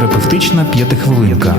Психотерапевтична п'ятихвилинка.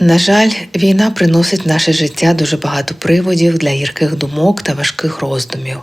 На жаль, війна приносить в наше життя дуже багато приводів для гірких думок та важких роздумів.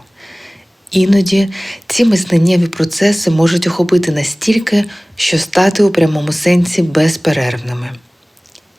Іноді ці мисленнєві процеси можуть охопити настільки, що стати у прямому сенсі безперервними.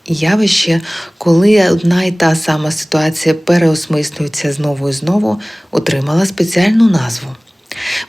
Явище, коли одна і та сама ситуація переосмислюється знову і знову, отримала спеціальну назву.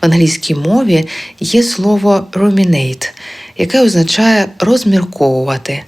В англійській мові є слово ruminate, яке означає розмірковувати,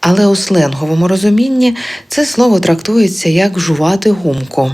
але у сленговому розумінні це слово трактується як жувати гумку.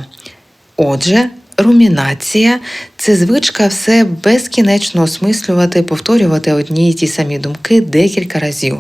Отже, румінація це звичка все безкінечно осмислювати, повторювати одні й ті самі думки декілька разів.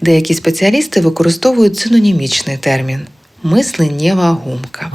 Деякі спеціалісти використовують синонімічний термін мисленнєва гумка.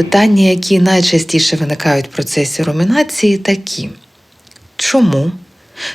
Питання, які найчастіше виникають в процесі румінації, такі: чому?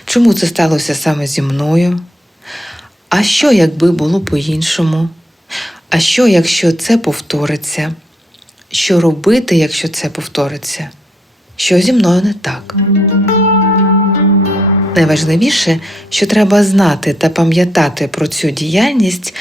Чому це сталося саме зі мною? А що, якби було по-іншому? А що, якщо це повториться? Що робити, якщо це повториться? Що зі мною не так? Найважливіше, що треба знати та пам'ятати про цю діяльність,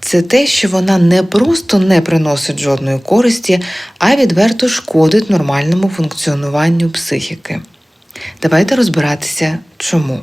це те, що вона не просто не приносить жодної користі, а відверто шкодить нормальному функціонуванню психіки. Давайте розбиратися, чому.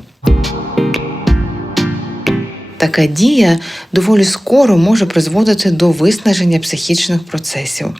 Така дія доволі скоро може призводити до виснаження психічних процесів.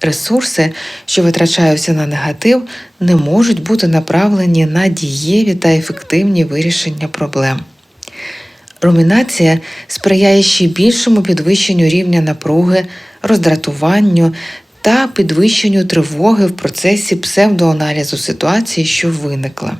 Ресурси, що витрачаються на негатив, не можуть бути направлені на дієві та ефективні вирішення проблем. Румінація сприяє ще більшому підвищенню рівня напруги, роздратуванню та підвищенню тривоги в процесі псевдоаналізу ситуації, що виникла.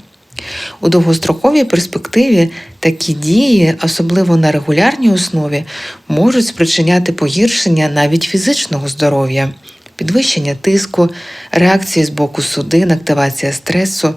У довгостроковій перспективі такі дії, особливо на регулярній основі, можуть спричиняти погіршення навіть фізичного здоров'я, підвищення тиску, реакції з боку судин, активація стресу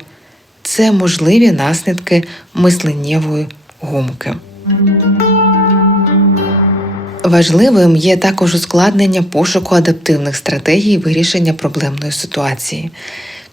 це можливі наслідки мисленнєвої гумки. Важливим є також ускладнення пошуку адаптивних стратегій вирішення проблемної ситуації.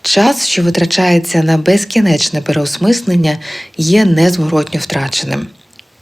Час, що витрачається на безкінечне переосмислення, є незворотньо втраченим.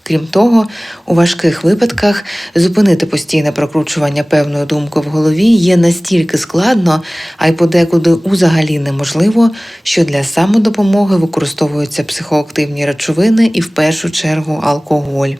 Крім того, у важких випадках зупинити постійне прокручування певної думки в голові є настільки складно, а й подекуди узагалі неможливо, що для самодопомоги використовуються психоактивні речовини і в першу чергу алкоголь.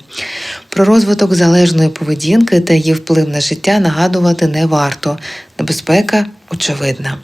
Про розвиток залежної поведінки та її вплив на життя нагадувати не варто. Небезпека очевидна.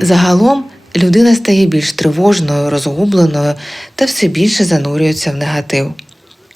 Загалом людина стає більш тривожною, розгубленою та все більше занурюється в негатив.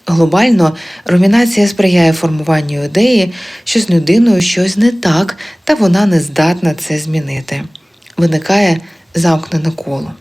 Глобально румінація сприяє формуванню ідеї, що з людиною щось не так, та вона не здатна це змінити. Виникає замкнене коло.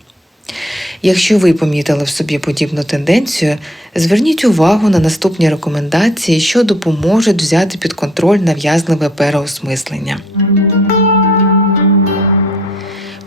Якщо ви помітили в собі подібну тенденцію, зверніть увагу на наступні рекомендації, що допоможуть взяти під контроль нав'язливе переосмислення.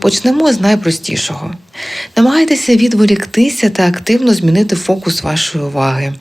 Почнемо з найпростішого. Намагайтеся відволіктися та активно змінити фокус вашої уваги.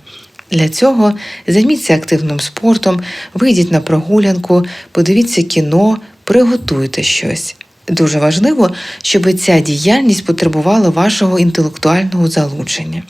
Для цього займіться активним спортом, вийдіть на прогулянку, подивіться кіно, приготуйте щось. Дуже важливо, щоб ця діяльність потребувала вашого інтелектуального залучення.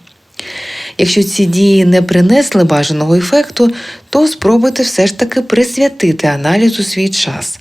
Якщо ці дії не принесли бажаного ефекту, то спробуйте все ж таки присвятити аналізу свій час.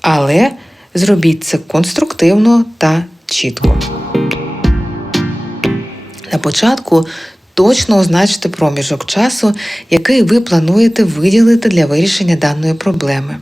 Але Зробіть це конструктивно та чітко. На початку точно означте проміжок часу, який ви плануєте виділити для вирішення даної проблеми.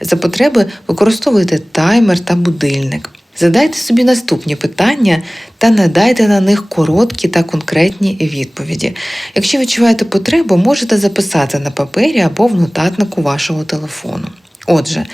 За потреби використовуйте таймер та будильник. Задайте собі наступні питання та надайте на них короткі та конкретні відповіді. Якщо відчуваєте потребу, можете записати на папері або в нотатнику вашого телефону. Отже,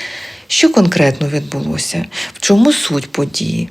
що конкретно відбулося, в чому суть події,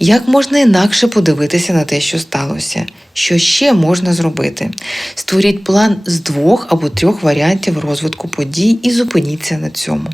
як можна інакше подивитися на те, що сталося, що ще можна зробити. Створіть план з двох або трьох варіантів розвитку подій і зупиніться на цьому.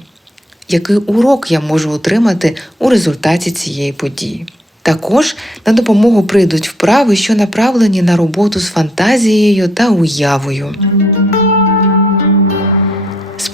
Який урок я можу отримати у результаті цієї події? Також на допомогу прийдуть вправи, що направлені на роботу з фантазією та уявою.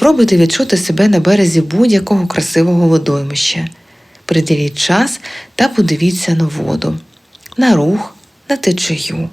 Спробуйте відчути себе на березі будь-якого красивого водоймища. Приділіть час та подивіться на воду, на рух, на течію.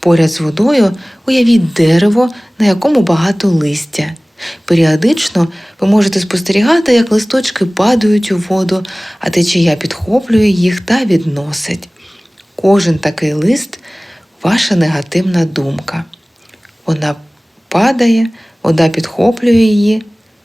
Поряд з водою уявіть дерево, на якому багато листя. Періодично ви можете спостерігати, як листочки падають у воду, а течія підхоплює їх та відносить. Кожен такий лист ваша негативна думка. Вона падає, вода підхоплює її,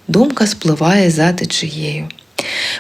думка спливає за течією.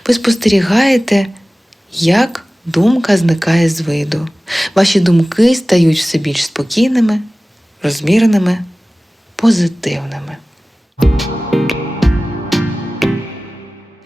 Ви спостерігаєте, як думка зникає з виду. Ваші думки стають все більш спокійними, розміреними, позитивними.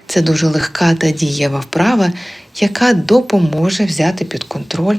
Це дуже легка та дієва вправа, яка допоможе взяти під контроль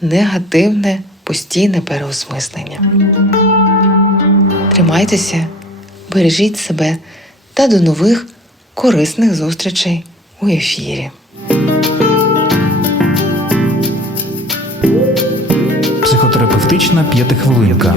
негативне постійне переосмислення. Тримайтеся, бережіть себе та до нових корисних зустрічей у ефірі. Психотерапевтична п'ятихвилинка.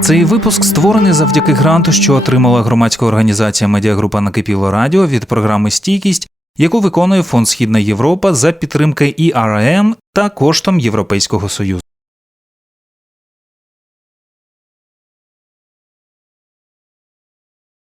Цей випуск створений завдяки гранту, що отримала громадська організація Медіагрупа Накипіло Радіо від програми Стійкість, яку виконує Фонд Східна Європа за підтримки ІРМ та коштом Європейського Союзу.